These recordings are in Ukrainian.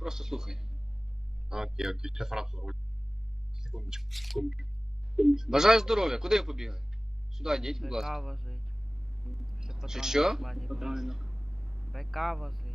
Просто слухай. Окей, окей, сейчас раз руль. Секундочку, секундочку. Бажаю здоров'я, куди ви побігли? Сюди йдіть, будь ласка. БК возить. Патрони що? БК возить.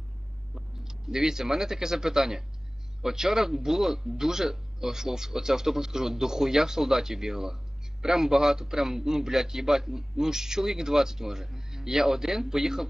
Дивіться, в мене таке запитання. От вчора було дуже. Оце автобус скажу, дохуя солдатів бігало. Прям багато, прям, ну, блядь, їбать, ну, чоловік 20 може. Я один поїхав,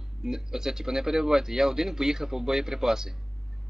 оце типу не перебувайте, я один поїхав по боєприпаси.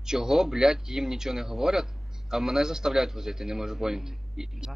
Чого, блядь, їм нічого не говорять, а мене заставляють возити, не можу поняти.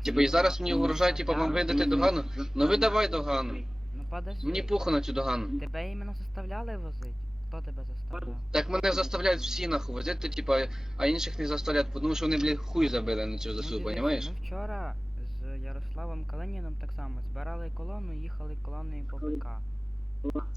Типу, і зараз мені угрожають, типу, вам видати догану. Ну ви давай догану. Ну подожди. Мені похуй на цю догану. Тебе іменно заставляли возить? Хто тебе заставляв? Так мене заставляють всі нахуй возити, типу, а інших не заставляють, тому що вони, блядь, хуй забили на цю Ну, засу, дивись, понімаєш? Ми вчора з Ярославом Калиніном так само збирали колону і їхали колоною по БК.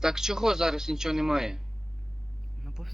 Так чого зараз нічого немає?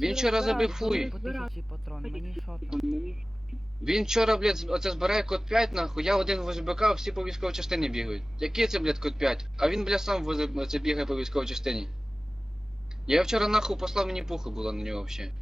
Він вчора забив хуй. Мені що там? Він вчора, блядь, оце збирає код 5, нахуй, я один возле БК, всі по військовій частині бігають. Який це, блядь, код 5? А він, блядь, сам возле, оце бігає по військовій частині. Я вчора нахуй послав мені пуху було на нього взагалі.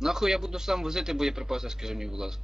Нахуй я буду сам возити боєприпаси, скажи мені, будь ласка.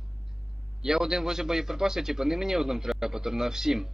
Я один возю боєприпаси, типу, не мені одному треба патрон, а всім.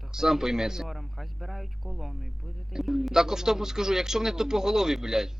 То Сам пойметься. Хай збирають колону і будете їхати. Так автобус скажу, якщо вони тупоголові, блядь, Ні,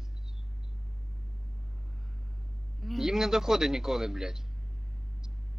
їм не доходить ніколи, блядь.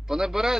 Понабирають